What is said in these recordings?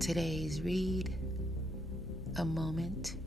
Today's read A Moment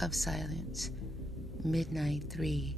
of Silence, Midnight 3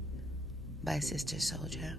by Sister Souljah.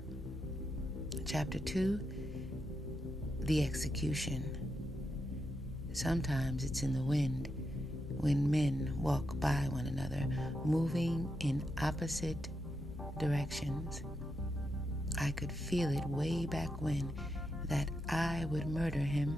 Chapter 2 The Execution. Sometimes it's in the wind when men walk by one another, moving in opposite directions. I could feel it way back when that I would murder him.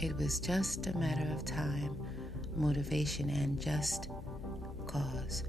It was just a matter of time, motivation, and just cause.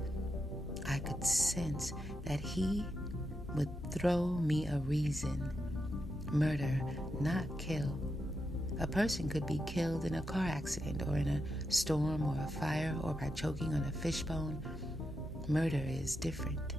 I could sense that he would throw me a reason. Murder, not kill. A person could be killed in a car accident or in a storm or a fire or by choking on a fishbone. Murder is different.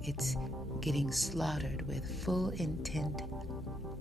It's getting slaughtered with full intent.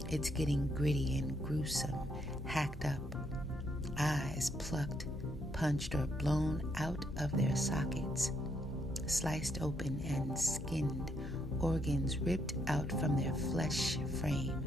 It's getting gritty and gruesome, hacked up, eyes plucked, punched, or blown out of their sockets, sliced open and skinned, organs ripped out from their flesh frame,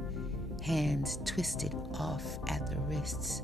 hands twisted off at the wrists,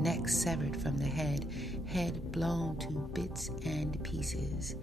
neck severed from the head, head blown to bits and pieces.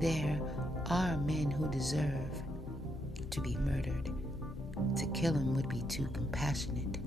There are men who deserve to be murdered. To kill them would be too compassionate.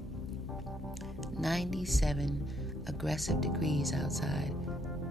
97 aggressive degrees outside,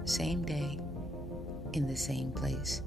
same day, in the same place.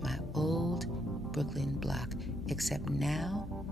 My old Brooklyn block, except now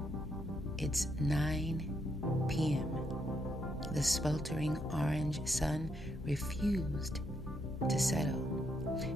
it's 9 p.m. The sweltering orange sun refused to settle.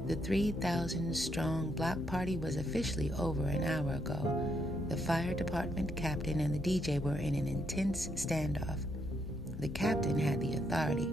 The 3,000 strong block party was officially over an hour ago. The fire department captain and the DJ were in an intense standoff. The captain had the authority,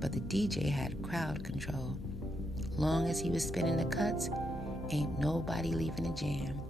but the DJ had crowd control. Long as he was spinning the cuts, ain't nobody leaving a jam.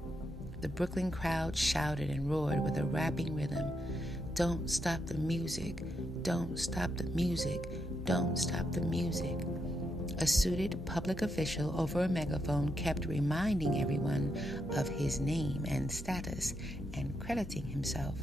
The Brooklyn crowd shouted and roared with a rapping rhythm. Don't stop the music. Don't stop the music. Don't stop the music. A suited public official over a megaphone kept reminding everyone of his name and status and crediting himself.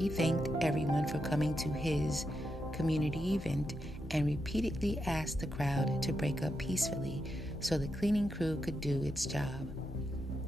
He thanked everyone for coming to his community event and repeatedly asked the crowd to break up peacefully so the cleaning crew could do its job.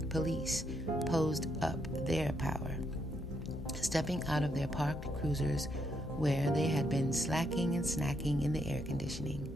Police posed up their power, stepping out of their parked cruisers where they had been slacking and snacking in the air conditioning.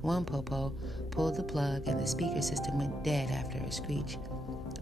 One popo pulled the plug and the speaker system went dead after a screech.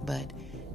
But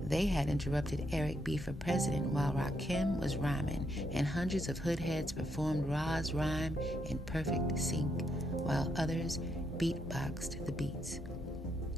they had interrupted Eric B. for president while Rakim was rhyming, and hundreds of hoodheads performed Ra's rhyme in perfect sync, while others beatboxed the beats.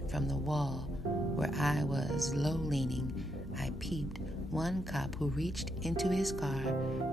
From the wall where I was low leaning, I peeped one cop who reached into his car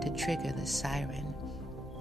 to trigger the siren.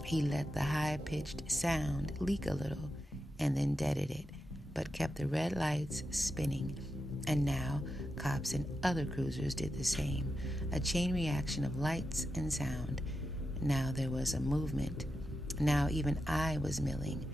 He let the high pitched sound leak a little and then deaded it, but kept the red lights spinning. And now cops and other cruisers did the same, a chain reaction of lights and sound. Now there was a movement. Now even I was milling,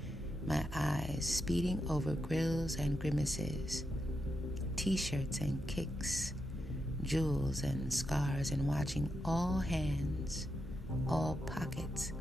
my eyes speeding over grills and grimaces, t shirts and kicks, jewels and scars, and watching all hands, all pockets,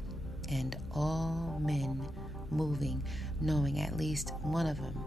and all men moving, knowing at least one of them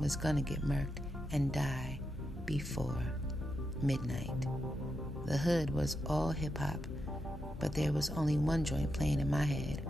was gonna get murked and die before midnight. The hood was all hip hop, but there was only one joint playing in my head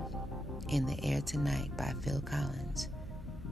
In the Air Tonight by Phil Collins.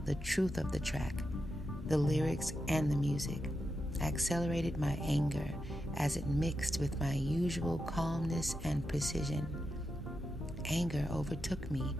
The truth of the track, the lyrics, and the music accelerated my anger as it mixed with my usual calmness and precision. Anger overtook me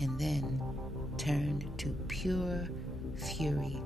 and then turned to pure fury.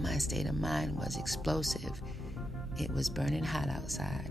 My state of mind was explosive. It was burning hot outside.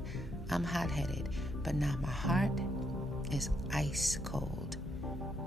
I'm hot headed, but now my heart is ice cold.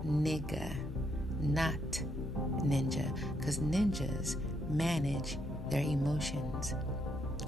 Nigga, not ninja, because ninjas manage their emotions,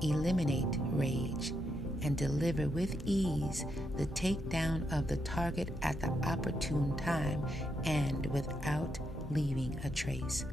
eliminate rage, and deliver with ease the takedown of the target at the opportune time and without leaving a trace.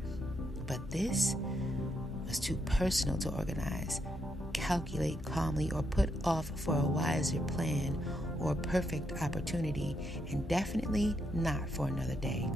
But this was too personal to organize. calculate calmly or put off for a wiser plan or perfect opportunity, and definitely not for another day.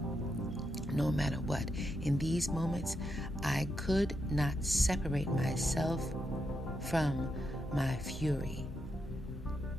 No matter what, in these moments, I could not separate myself from my fury.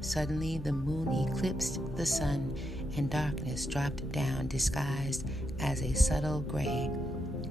Suddenly, the moon eclipsed the sun, and darkness dropped down, disguised as a subtle gray,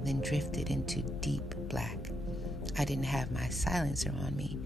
then drifted into deep black. I didn't have my silencer on me,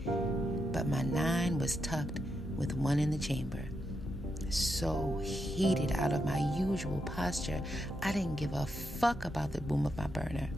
but my nine was tucked with one in the chamber. So heated out of my usual posture, I didn't give a fuck about the boom of my burner,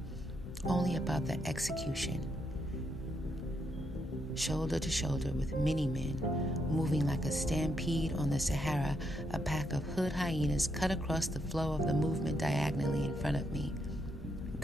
only about the execution. Shoulder to shoulder with many men, moving like a stampede on the Sahara, a pack of hood hyenas cut across the flow of the movement diagonally in front of me.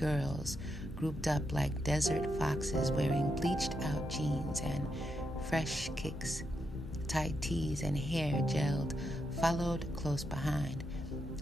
Girls grouped up like desert foxes wearing bleached out jeans and fresh kicks. Tight tees and hair gelled followed close behind.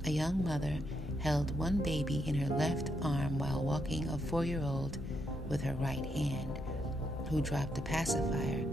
A young mother held one baby in her left arm while walking a four year old with her right hand, who dropped a pacifier.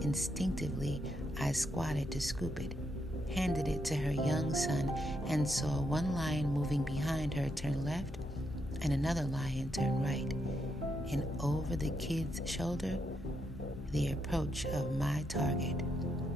Instinctively, I squatted to scoop it, handed it to her young son, and saw one lion moving behind her turn left and another lion turned right, and over the kid's shoulder, the approach of my target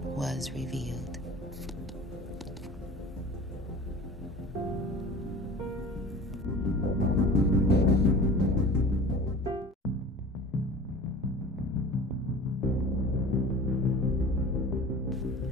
was revealed.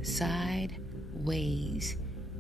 Sideways,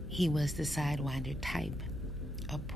he was the sidewinder type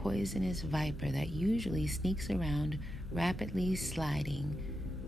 poisonous viper that usually sneaks around, rapidly sliding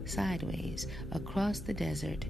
sideways across the desert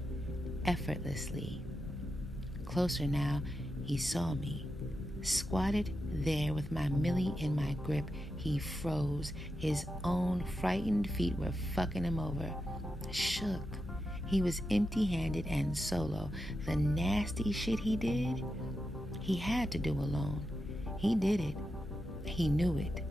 effortlessly. Closer now, he saw me. Squatted there with my millie in my grip, he froze. His own frightened feet were fucking him over. Shook. He was empty handed and solo. The nasty shit he did, he had to do alone. He did it. He knew it.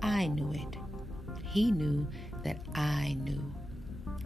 I knew it. He knew that I knew.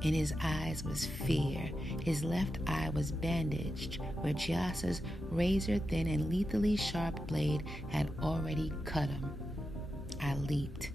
In his eyes was fear. His left eye was bandaged, where Chiasa's razor thin and lethally sharp blade had already cut him. I leaped,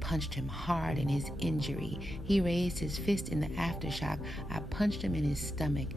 punched him hard in his injury. He raised his fist in the aftershock. I punched him in his stomach,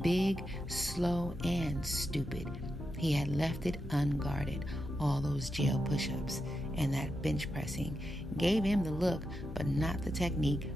big, slow, and stupid. He had left it unguarded all those jail push ups and that bench pressing gave him the look, but not the technique.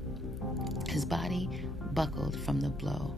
His body buckled from the blow,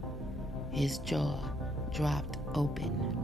his jaw dropped open.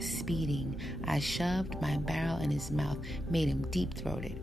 Speeding, I shoved my barrel in his mouth, made him deep throated.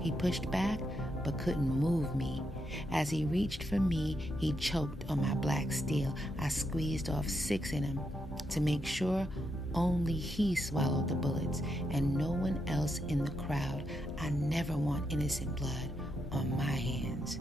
He pushed back, but couldn't move me. As he reached for me, he choked on my black steel. I squeezed off six in him to make sure only he swallowed the bullets and no one else in the crowd. I never want innocent blood on my hands.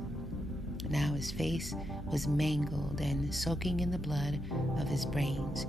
Now his face was mangled and soaking in the blood of his brains.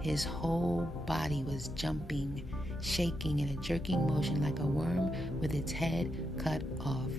His whole body was jumping, shaking in a jerking motion like a worm with its head cut off.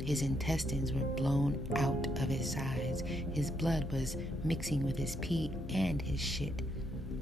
His intestines were blown out of his sides. His blood was mixing with his pee and his shit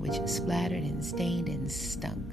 which splattered and stained and stunk.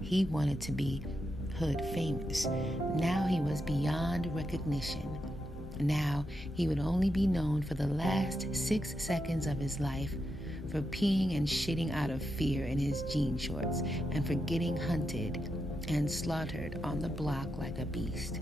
He wanted to be hood famous. Now he was beyond recognition. Now he would only be known for the last six seconds of his life for peeing and shitting out of fear in his jean shorts and for getting hunted and slaughtered on the block like a beast.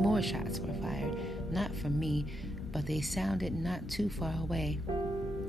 More shots were fired, not from me, but they sounded not too far away.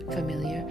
Familiar,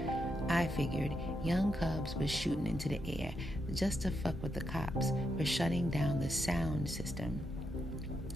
I figured young Cubs was shooting into the air just to fuck with the cops for shutting down the sound system.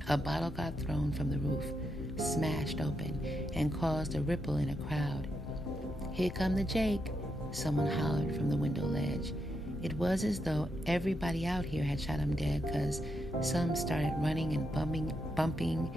A bottle got thrown from the roof, smashed open, and caused a ripple in a crowd. Here come the Jake, someone hollered from the window ledge. It was as though everybody out here had shot him dead because some started running and bumping, bumping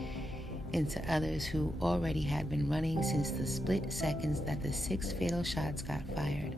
into others who already had been running since the split seconds that the six fatal shots got fired.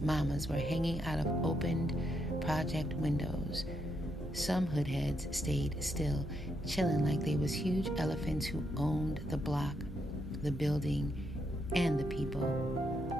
Mamas were hanging out of opened project windows. Some hoodheads stayed still, chilling like they was huge elephants who owned the block, the building, and the people,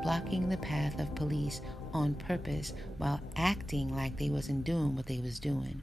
blocking the path of police on purpose while acting like they wasn't doing what they was doing.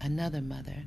Another mother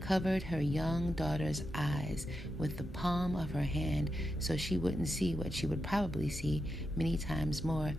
covered her young daughter's eyes with the palm of her hand so she wouldn't see what she would probably see many times more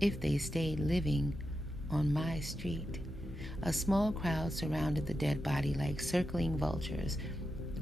if they stayed living on my street. A small crowd surrounded the dead body like circling vultures,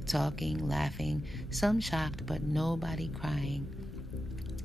talking, laughing, some shocked, but nobody crying.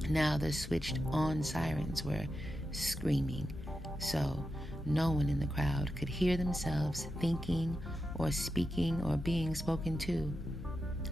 Now the switched on sirens were screaming, so no one in the crowd could hear themselves thinking or speaking or being spoken to.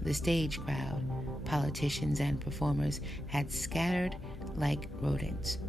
The stage crowd, politicians and performers, had scattered like rodents,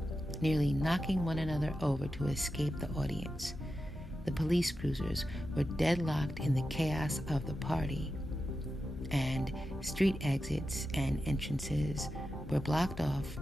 nearly knocking one another over to escape the audience. The police cruisers were deadlocked in the chaos of the party, and street exits and entrances were blocked off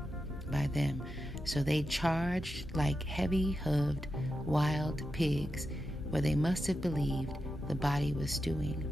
by them, so they charged like heavy hooved wild pigs where they must have believed the body was stewing.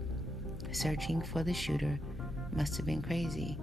Searching for the shooter must have been crazy,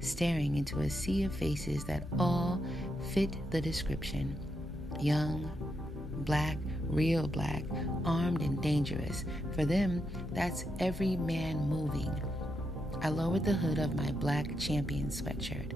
staring into a sea of faces that all fit the description young, black, real black, armed and dangerous. For them, that's every man moving. I lowered the hood of my black champion sweatshirt.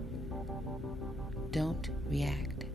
Don't react.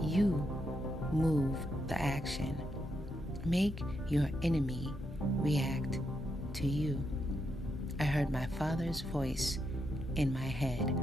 You move the action. Make your enemy react to you. I heard my father's voice in my head.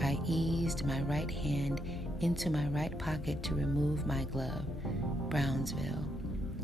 I eased my right hand into my right pocket to remove my glove. Brownsville.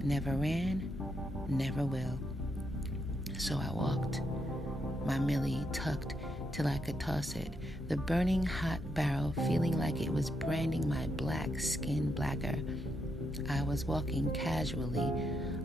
Never ran, never will. So I walked, my Millie tucked till I could toss it, the burning hot barrel feeling like it was branding my black skin blacker. I was walking casually,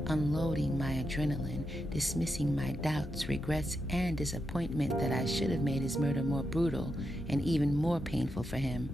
unloading my adrenaline, dismissing my doubts, regrets, and disappointment that I should have made his murder more brutal and even more painful for him.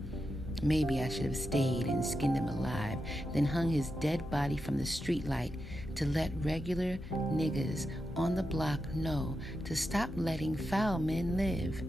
Maybe I should have stayed and skinned him alive, then hung his dead body from the streetlight to let regular niggas on the block know to stop letting foul men live.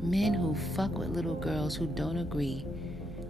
Men who fuck with little girls who don't agree,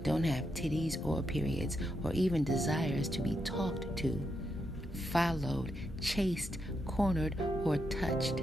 don't have titties or periods, or even desires to be talked to, followed, chased, cornered, or touched.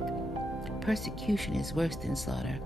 Persecution is worse than slaughter.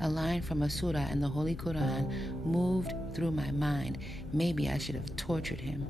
A line from a surah in the Holy Quran moved through my mind. Maybe I should have tortured him.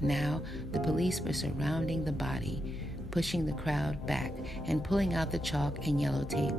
Now the police were surrounding the body, pushing the crowd back and pulling out the chalk and yellow tape.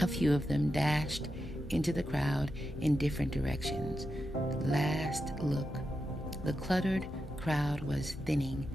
A few of them dashed into the crowd in different directions. Last look. The cluttered crowd was thinning.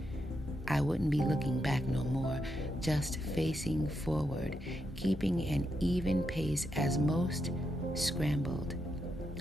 I wouldn't be looking back no more, just facing forward, keeping an even pace as most scrambled.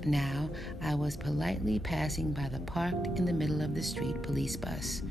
Now I was politely passing by the parked in the middle of the street police bus.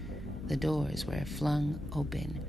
The doors were flung open.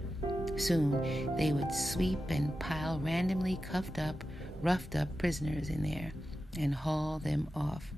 Soon they would sweep and pile randomly cuffed up, roughed up prisoners in there and haul them off.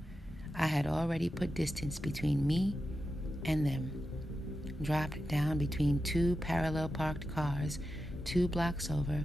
I had already put distance between me and them. Dropped down between two parallel parked cars, two blocks over,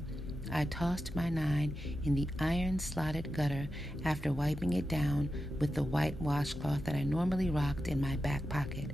I tossed my nine in the iron slotted gutter after wiping it down with the white washcloth that I normally rocked in my back pocket.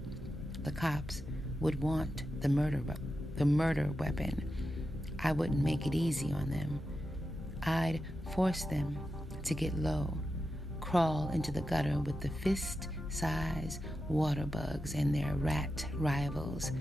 The cops would want the murder the murder weapon. I wouldn't make it easy on them. I'd force them to get low, crawl into the gutter with the fist size water bugs and their rat rivals.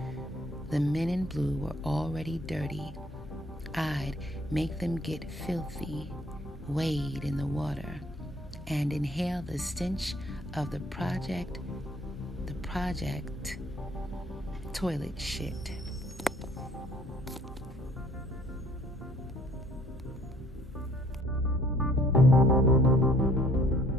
The men in blue were already dirty Make them get filthy, wade in the water, and inhale the stench of the project, the project toilet shit.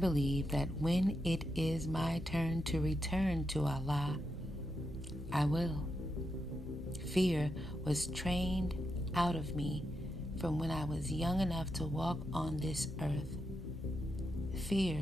Believe that when it is my turn to return to Allah, I will. Fear was trained out of me from when I was young enough to walk on this earth. Fear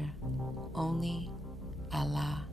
only Allah.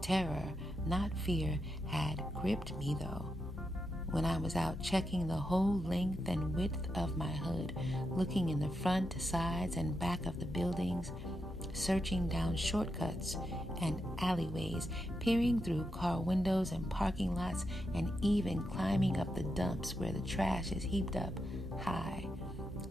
Terror, not fear, had gripped me though. When I was out checking the whole length and width of my hood, looking in the front, sides, and back of the buildings, searching down shortcuts and alleyways, peering through car windows and parking lots, and even climbing up the dumps where the trash is heaped up high.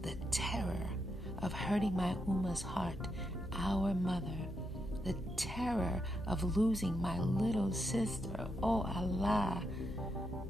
The terror of hurting my Uma's heart, our mother. The terror of losing my little sister, oh Allah.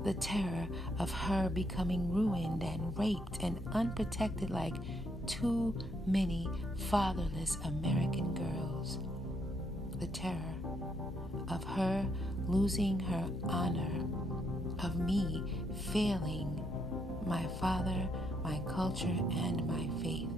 The terror of her becoming ruined and raped and unprotected like too many fatherless American girls. The terror of her losing her honor, of me failing my father, my culture, and my faith.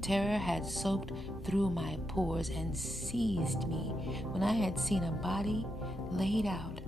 Terror had soaked through my pores and seized me when I had seen a body laid out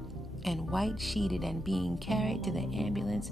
and white sheeted and being carried to the ambulance,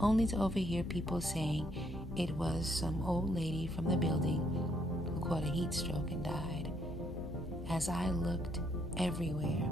only to overhear people saying it was some old lady from the building who caught a heat stroke and died. As I looked everywhere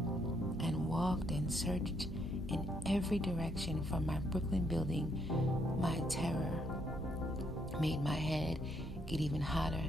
and walked and searched in every direction from my Brooklyn building, my terror made my head get even hotter,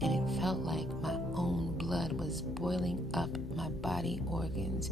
and it felt like my own blood was boiling up my body organs.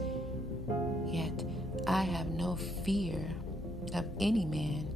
Yet I have no fear of any man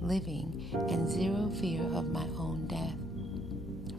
living and zero fear of my own death.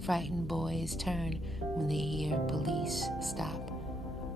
Frightened boys turn when they hear police stop,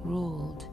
ruled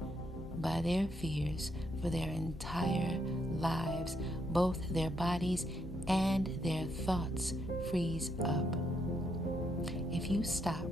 by their fears for their entire lives, both their bodies and their thoughts freeze up. If you stop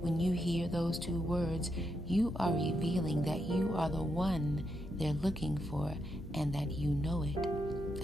when you hear those two words, you are revealing that you are the one they're looking for and that you know it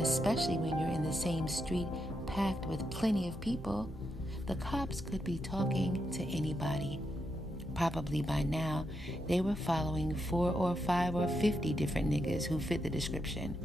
especially when you're in the same street packed with plenty of people. The cops could be talking to anybody. Probably by now, they were following four or five or fifty different niggas who fit the description.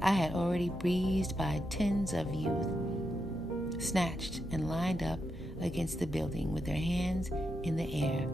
I had already breezed by tens of youth, snatched and lined up against the building with their hands in the air.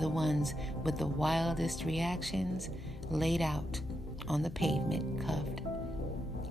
The ones with the wildest reactions laid out on the pavement, cuffed.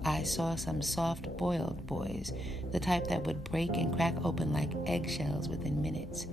I saw some soft boiled boys, the type that would break and crack open like eggshells within minutes.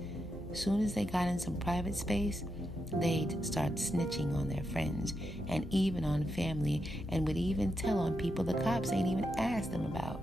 Soon as they got in some private space, they'd start snitching on their friends and even on family and would even tell on people the cops ain't even asked them about.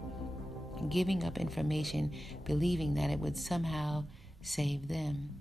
Giving up information, believing that it would somehow save them.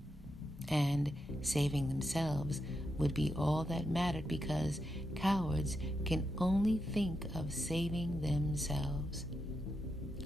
And saving themselves would be all that mattered because cowards can only think of saving themselves.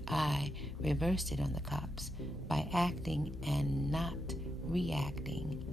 I reversed it on the cops by acting and not reacting.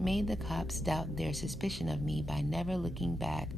Made the cops doubt their suspicion of me by never looking back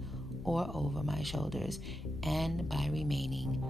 or over my shoulders and by remaining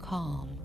calm,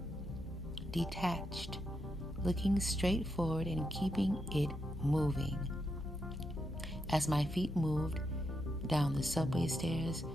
detached, looking straight forward and keeping it moving. As my feet moved down the subway stairs,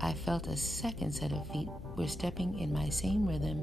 I felt a second set of feet were stepping in my same rhythm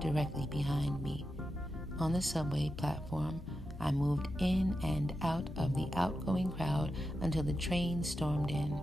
directly behind me. On the subway platform, I moved in and out of the outgoing crowd until the train stormed in.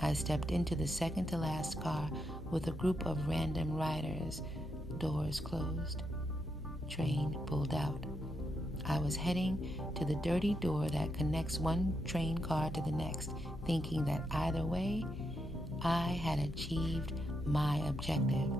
I stepped into the second to last car with a group of random riders. Doors closed. Train pulled out. I was heading to the dirty door that connects one train car to the next, thinking that either way, I had achieved my objective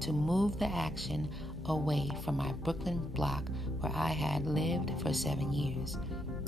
to move the action away from my Brooklyn block where I had lived for seven years,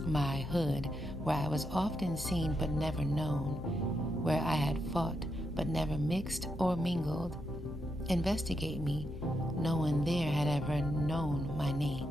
my hood where I was often seen but never known, where I had fought but never mixed or mingled. Investigate me. No one there had ever known my name.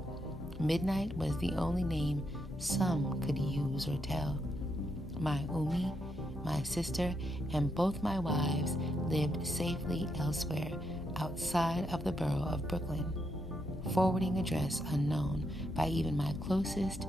Midnight was the only name some could use or tell. My Umi, my sister, and both my wives lived safely elsewhere outside of the borough of Brooklyn. Forwarding address unknown by even my closest,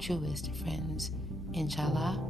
truest friends. Inshallah,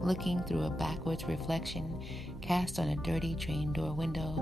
looking through a backwards reflection cast on a dirty train door window,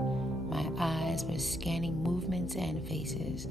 my eyes were scanning movements and faces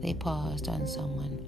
they paused on someone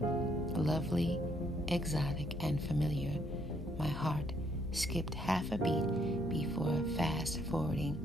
lovely, exotic, and familiar. My heart skipped half a beat before fast forwarding.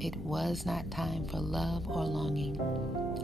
It was not time for love or longing,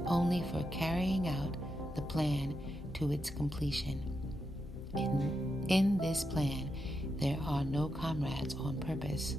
only for carrying out the plan to its completion. In, in this plan, there are no comrades on purpose.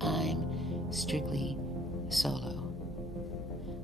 I'm strictly solo.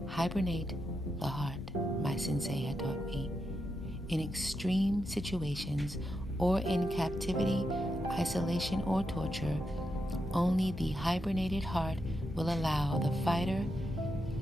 Hibernate the heart, my sensei had taught me. In extreme situations or in captivity, isolation, or torture, only the hibernated heart will allow the fighter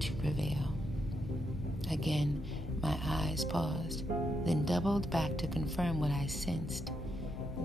to prevail. Again, my eyes paused, then doubled back to confirm what I sensed.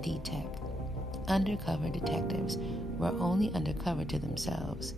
Detect. Undercover detectives were only undercover to themselves.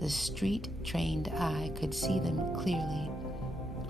The street trained eye could see them clearly.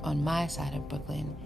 On my side of Brooklyn,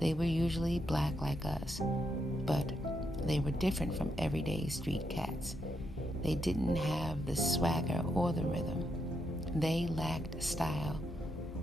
they were usually black like us, but they were different from everyday street cats. They didn't have the swagger or the rhythm. They lacked style,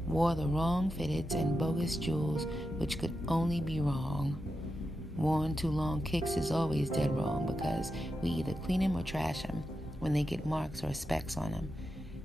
wore the wrong fitteds and bogus jewels, which could only be wrong. Worn too long kicks is always dead wrong because we either clean them or trash them when they get marks or specks on them.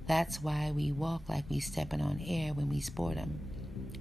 That's why we walk like we stepping on air when we sport them.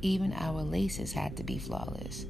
Even our laces had to be flawless.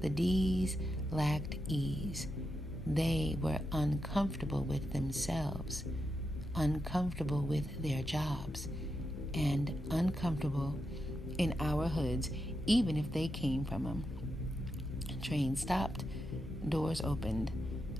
The D's lacked ease. They were uncomfortable with themselves, uncomfortable with their jobs, and uncomfortable in our hoods, even if they came from them. Train stopped, doors opened.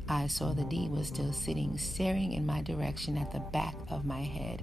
I saw the D was still sitting, staring in my direction at the back of my head.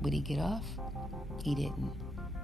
Would he get off? He didn't.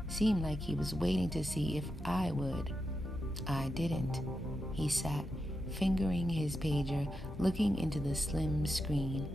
Seemed like he was waiting to see if I would. I didn't. He sat, fingering his pager, looking into the slim screen.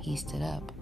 He stood up,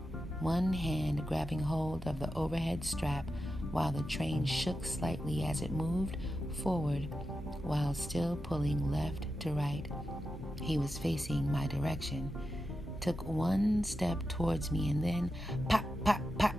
one hand grabbing hold of the overhead strap while the train shook slightly as it moved forward while still pulling left to right. He was facing my direction, took one step towards me, and then pop, pop, pop.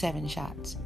Seven shots.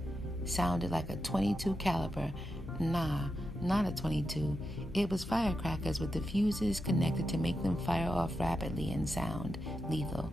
Sounded like a 22 caliber. Nah, not a 22. It was firecrackers with the fuses connected to make them fire off rapidly and sound lethal.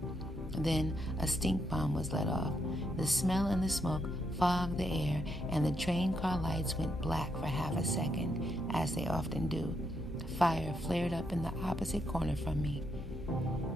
Then a stink bomb was let off. The smell and the smoke fogged the air, and the train car lights went black for half a second, as they often do. Fire flared up in the opposite corner from me.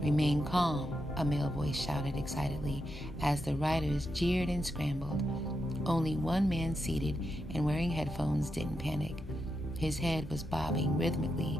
Remain calm, a male voice shouted excitedly as the riders jeered and scrambled. Only one man seated and wearing headphones didn't panic. His head was bobbing rhythmically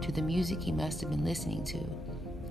to the music he must have been listening to.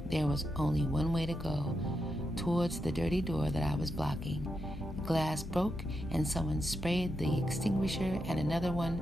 There was only one way to go towards the dirty door that I was blocking. glass broke and someone sprayed the extinguisher and another one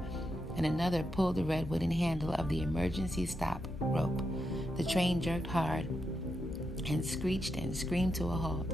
and another pulled the red wooden handle of the emergency stop rope. The train jerked hard and screeched and screamed to a halt.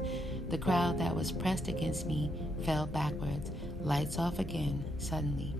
The crowd that was pressed against me fell backwards, lights off again suddenly.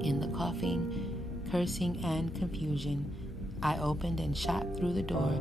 In the coughing, cursing, and confusion, I opened and shot through the door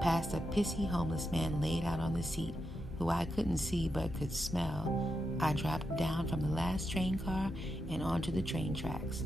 past a pissy homeless man laid out on the seat who I couldn't see but could smell. I dropped down from the last train car and onto the train tracks.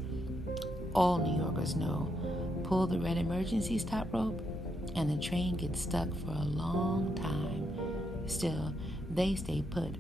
All New Yorkers know pull the red emergency stop rope and the train gets stuck for a long time. Still, they stay put,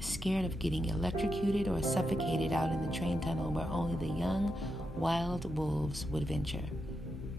scared of getting electrocuted or suffocated out in the train tunnel where only the young, wild wolves would venture.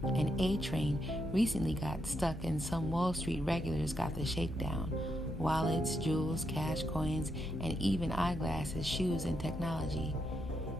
An A train recently got stuck, and some Wall Street regulars got the shakedown wallets, jewels, cash coins, and even eyeglasses, shoes, and technology.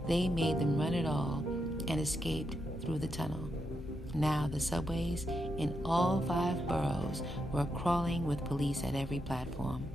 They made them run it all and escaped through the tunnel. Now, the subways in all five boroughs were crawling with police at every platform.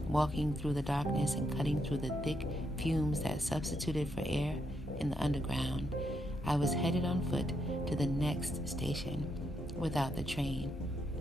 Walking through the darkness and cutting through the thick fumes that substituted for air in the underground, I was headed on foot to the next station without the train,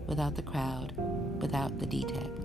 without the crowd, without the detect.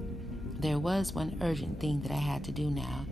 There was one urgent thing that I had to do now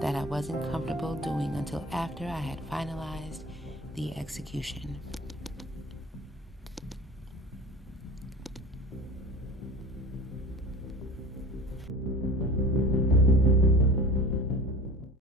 that I wasn't comfortable doing until after I had finalized the execution.